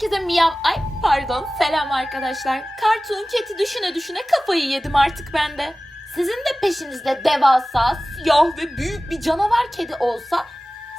Herkese miyav... Ay pardon selam arkadaşlar. Cartoon Cat'i düşüne düşüne kafayı yedim artık ben de. Sizin de peşinizde devasa, siyah ve büyük bir canavar kedi olsa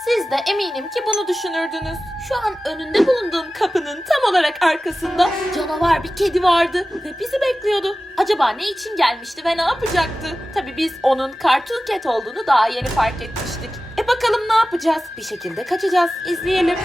siz de eminim ki bunu düşünürdünüz. Şu an önünde bulunduğum kapının tam olarak arkasında canavar bir kedi vardı ve bizi bekliyordu. Acaba ne için gelmişti ve ne yapacaktı? Tabii biz onun Cartoon Cat olduğunu daha yeni fark etmiştik. E bakalım ne yapacağız? Bir şekilde kaçacağız. İzleyelim.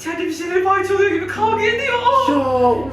İçeride bir şeyleri parçalıyor gibi kavga ediyor. Ya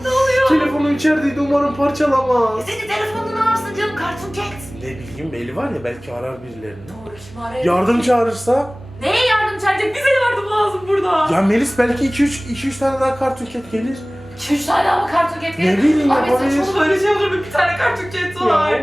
ne oluyor? Telefonum içerideydi umarım parçalamaz. Senin telefonunu ne yapsın canım Cartoon Cat? Ne bileyim eli var ya belki arar birilerini. Doğru kim arayalım? Yardım çağırırsa? Neye yardım çağıracak? Bize yardım lazım burada. Ya Melis belki 2-3 2-3 tane daha Cartoon Cat gelir. İki üç tane ama Cartoon Cat gelir. Ne bileyim Abi yapabilir. saçmalama öyle şey olur mu? Bir tane Cartoon Cat var.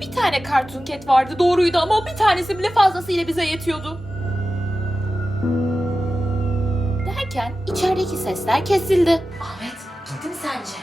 Bir tane Cartoon Cat vardı doğruydu ama bir tanesi bile fazlasıyla bize yetiyordu. Derken içerideki sesler kesildi. Ahmet gitti mi sence?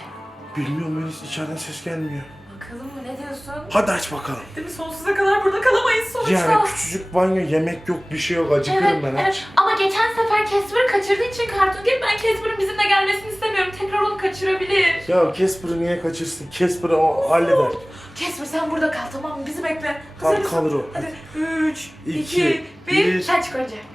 Bilmiyorum Melis içeriden ses gelmiyor. Bakalım mı ne diyorsun? Hadi aç bakalım. Değil mi sonsuza kadar burada kalamayız sonuçta. Yani küçücük banyo yemek yok bir şey yok acıkırım Evet, ben evet. aç. Ama geçen sefer Casper'ı kaçırdığı için Cartoon Cat ben Casper'ın bizimle gelmesini istemiyorum. Tekrar onu kaçırabilir. Ya Casper'ı niye kaçırsın? Casper'ı o halleder. Casper sen burada kal tamam mı? Bizi bekle. Hazır mısın? kalır o. Hadi 3, İki, 2, 1. bir. Sen çık önce.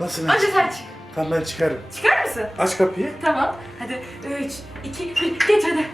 Nasıl? Önce sen çık. Tamam ben çıkarım. Çıkar mısın? Aç kapıyı. Tamam. Hadi 3, 2, 1. Geç hadi.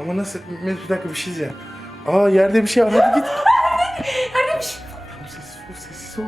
Ama nasıl? Bir dakika bir şey diyeceğim. Aa yerde bir şey var hadi git. Nerede bir şey? Tamam sessiz ol sessiz ol.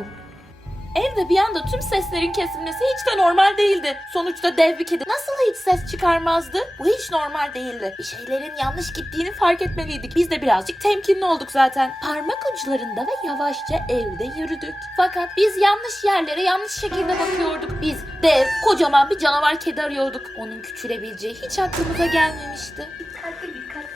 Tüm seslerin kesilmesi hiç de normal değildi. Sonuçta dev bir kedi nasıl hiç ses çıkarmazdı? Bu hiç normal değildi. Bir şeylerin yanlış gittiğini fark etmeliydik. Biz de birazcık temkinli olduk zaten. Parmak uçlarında ve yavaşça evde yürüdük. Fakat biz yanlış yerlere yanlış şekilde bakıyorduk. Biz dev, kocaman bir canavar kedi arıyorduk. Onun küçülebileceği hiç aklımıza gelmemişti. Dikkatli dikkatli.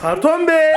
Karton be!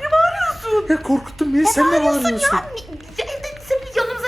Ne bağırıyorsun? Ya korkuttun beni sen ne bağırıyorsun? Yanımıza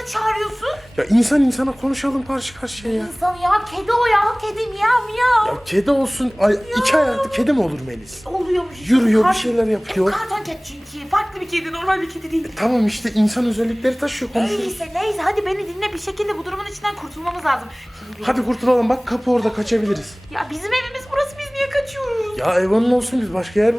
çağırıyorsun. Ya insan insana konuşalım karşı karşıya ya. İnsan ya kedi o ya kedi miyav miyav. Ya kedi olsun, ay, iki ayaklı kedi mi olur Melis? Oluyormuş. işte. Yürüyor bir Kar- şeyler yapıyor. Karton cat çünkü. Farklı bir kedi normal bir kedi değil. Tamam işte insan özellikleri taşıyor konuşuyoruz. Neyse neyse hadi beni dinle bir şekilde bu durumun içinden kurtulmamız lazım. Şimdi bir- Hadi kurtulalım bak kapı orada kaçabiliriz. Ya bizim evimiz burası biz niye kaçıyoruz? Ya ev onun olsun biz başka yer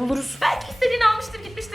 buluruz. Belki istediğini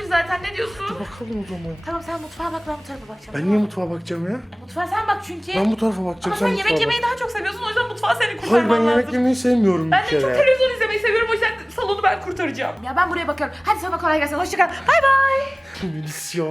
gitmiştir zaten ne diyorsun? Bakalım o zaman. Tamam sen mutfağa bak ben bu tarafa bakacağım. Ben niye mutfağa bakacağım ya? Mutfağa sen bak çünkü. Ben bu tarafa bakacağım Ama sen sen mutfağa yemek bak. yemeyi daha çok seviyorsun o yüzden mutfağa seni Hayır kurtarman ben yemek lazım. yemeyi sevmiyorum Ben bir de çok televizyon izlemeyi seviyorum o yüzden salonu ben kurtaracağım. Ya ben buraya bakıyorum. Hadi sana kolay gelsin. Hoşça kal. Bay bay. Melis ya.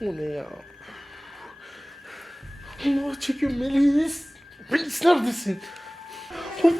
O ne ya? Allah çekiyor Melis. Melis neredesin? Hop.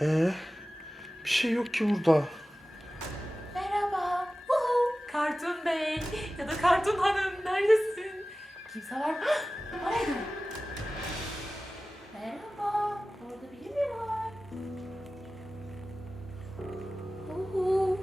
Ee, bir şey yok ki burada. Kartun Hanım neredesin? Kimse var mı? Neydi? Merhaba. Orada biri mi var? Uhu.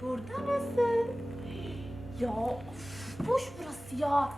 Burada mısın? Ya of, boş burası ya.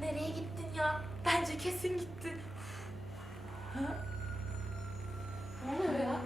Nereye gittin ya? Bence kesin gitti. Ha? Ne oluyor ya?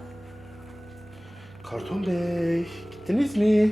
Karton Bey, gittiniz mi?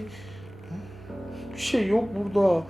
Bir şey yok burada. Of,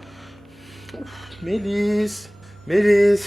Melis. Melis.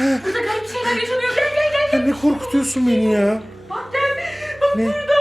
Burada garip şeyler yaşanıyor. Gel gel gel. Ya ne korkutuyorsun beni ya? Bak gel. Bak Ne? burada.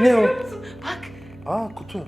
Ne o? Görüyor musun? Bak. Aa kutu.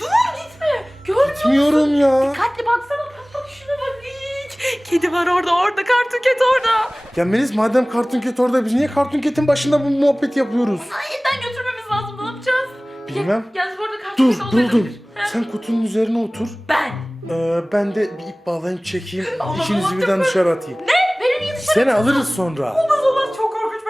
Dur gitme. Görmüyor musun? Gitmiyorum ya. Dikkatli baksana. Bak bak şuna bak. Hiç. Kedi var orada orada. Kartun ket orada. Ya Melis madem Cartoon Cat orada biz niye Cartoon Cat'in başında bu muhabbet yapıyoruz? Yeniden götürmemiz lazım. Ne yapacağız? Bilmem. Ya, yalnız bu arada kartun Dur dur. olmayabilir. Sen kutunun üzerine otur. Ben. Ee, ben de bir ip bağlayayım çekeyim. Allah İkinizi Allah, birden çok dışarı atayım. Ne? Beni niye dışarı Seni alırız sonra. Olmaz olmaz. Çok korkunç.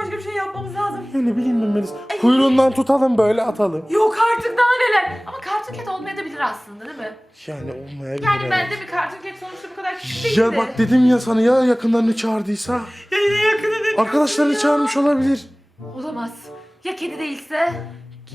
Başka bir şey yapmamız lazım. Ya ne bileyim ben Melis. Kuyruğundan tutalım böyle atalım. Yok artık daha neler. Ama kartun ket olmayabilir aslında değil mi? Yani olmayabilir. Yani evet. ben de bir kartun ket sonuçta bu kadar küçük değildi. Ya bak dedim ya sana ya yakınlarını çağırdıysa. Ya yine yakını ne Arkadaşlarını çağırmış olabilir. Olamaz. Ya kedi değilse?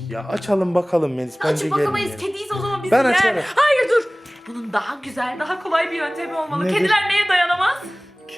Ya açalım bakalım Melis. Bence Açıp bakamayız. gelmeyelim. Kediyiz o zaman bizi Ben yer. açarım. Hayır dur. Bunun daha güzel, daha kolay bir yöntemi olmalı. Nedir? Kediler neye dayanamaz?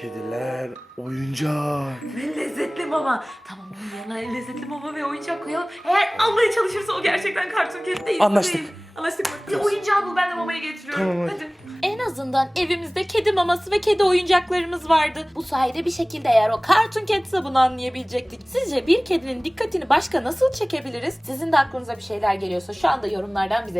Kediler oyuncak. Ve lezzetli mama. Tamam onun yanına lezzetli mama ve oyuncak koyalım. Eğer almaya çalışırsa o gerçekten kartun kedi değil. Anlaştık. Değil. Anlaştık mı? Bir oyuncağı bul ben de mamayı getiriyorum. Tamam, hadi. en azından evimizde kedi maması ve kedi oyuncaklarımız vardı. Bu sayede bir şekilde eğer o Cartoon Cats'e bunu anlayabilecektik. Sizce bir kedinin dikkatini başka nasıl çekebiliriz? Sizin de aklınıza bir şeyler geliyorsa şu anda yorumlardan bize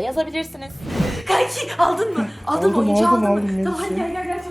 yazabilirsiniz. Kanki aldın mı? Aldın mı? Aldım, Oyuncağı aldım, aldın aldım, mı? Tamam hadi gel gel gel.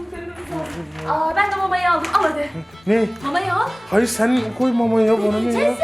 Aa ben de mamayı aldım. Al hadi. Ne? Mamayı al. Hayır sen koy mamayı ya bana ne ya? yani.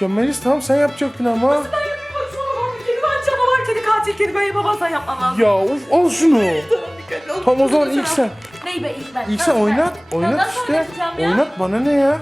Ya Melis tamam sen yapacaktın ama. Ben yapayım baksana var. Kedi var canavar kedi katil kedi ben yapamam sen yapman lazım. Ya of al şunu. Tamam dikkatli ol. Tamam o zaman ilk sen. Neyi be ilk ben? İlk Nasıl sen ben? oynat. Oynat Nasıl işte. ya? Oynat bana ne ya?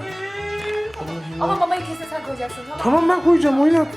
Ama mamayı kesin sen koyacaksın tamam Tamam ben koyacağım oynat.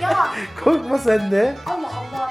ya Korkma sen de. Allah Allah.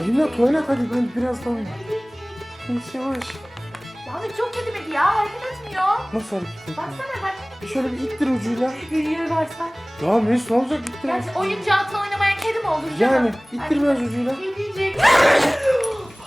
Oynat oynat hadi ben biraz daha. Melis yavaş. Ya çok kötü bir ya hareket etmiyor. Nasıl hareket ediyor? Baksana bak. Şöyle bir ittir ucuyla. Yeri varsa. Ya Melis ne olacak ittir. Gerçi oyuncağınla oynamayan kedi mi olur? Yani canım? ittir biraz ucuyla. Yedirecek.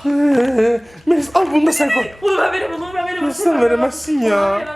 Melis al bunu da sen koy. Bunu ben veremem, bunu ben veremem. Sen veremezsin ya? veremem,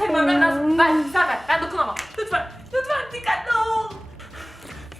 ben veremem. Sen. Ben, sen ver. Ben dokunamam. Lütfen, lütfen dikkatli ol.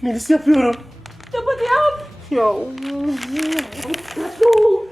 Melis yapıyorum. Yap hadi yap. Ya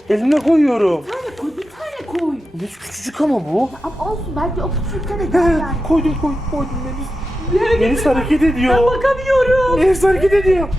Elimle koyuyorum. Bir tane koy, bir tane koy. Melis küçücük ama bu. Ama olsun belki o küçükte de gider koydum koydum koydum Melis. Melis hareket ediyor. Bakamıyorum. Melis hareket ediyor.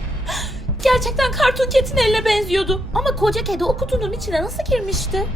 Gerçekten Cartoon Cat'in eline benziyordu. Ama koca kedi o kutunun içine nasıl girmişti?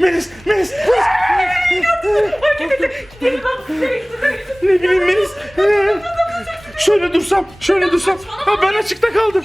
Melis, Melis, ne bileyim Melis. Şöyle dursam, şöyle dursam. Ha ben açıkta kaldım.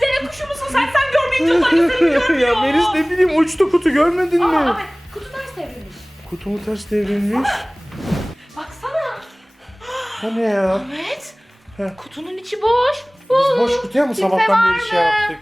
Deve kuşu musun sen? Sen görmeyince uzaylı seni görmüyor. ya Melis ne bileyim uçtu kutu görmedin Aa, mi? Ahmet, kutu ters devrilmiş. Kutumu ters devrilmiş. Baksana. O ne ya? Ahmet. Heh. Kutunun içi boş. Biz boş kutuya mı Kimse sabahtan beri şey mı? yaptık?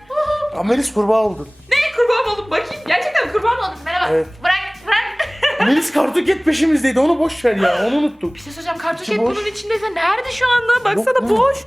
Aa, Melis kurbağa oldun. Ne kurbağa mı oldum bakayım. Gerçekten kurbağa mı oldum? Merhaba. Evet. Bırak. Melis kartuket peşimizdeydi onu boş ver ya onu unuttuk. Bir şey söyleyeceğim. Kartuket boş. bunun içindeyse nerede şu anda? Baksana Yok boş.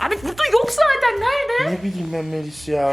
Ahmet burada yok zaten. Nerede? Ne bileyim ben Melis ya.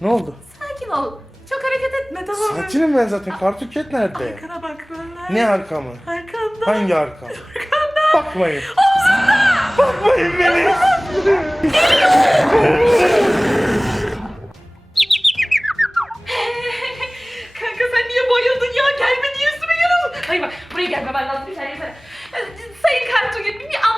Ne oldu? Sakin ol. Çok hareket etme tamam mı? Sakinim ben zaten. Kartuket nerede? Arkana bak ben. Ne arka mı? Arkanda. Hangi arka? Bakmayın. Bakmayın Melis.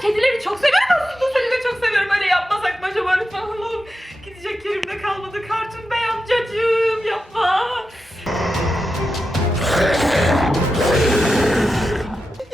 kedileri çok seviyorum aslında seni de çok seviyorum. Öyle yapmasak mı acaba lütfen Allah'ım. Gidecek yerim de kalmadı. Kartun Bey amcacığım yapma.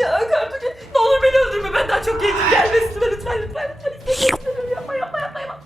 Ya Kartun ne olur beni öldürme. Ben daha çok gençim. Gelme üstüme lütfen lütfen. lütfen. Yapma yapma yapma. yapma.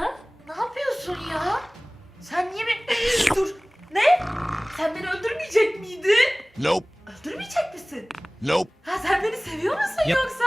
Ha? Ne yapıyorsun ya? Sen niye beni... Dur. Ne? Sen beni öldürmeyecek miydin? Nope. Öldürmeyecek misin? Nope. Ha sen beni seviyor musun yoksa?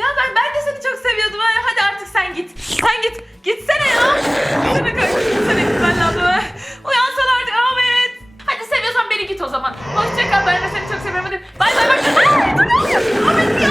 Ya ben ben de seni çok seviyordum. Ha, Hadi artık sen git. Sen git. Gitsene ya. Gitsene kanka. Gitsene gitmen lazım. ha. Uyansan artık Ahmet. Hadi seviyorsan beni git o zaman. Hoşça kal. Ben de seni çok seviyorum. Hadi. Bay bay bak. Ay, dur. Ahmet etsene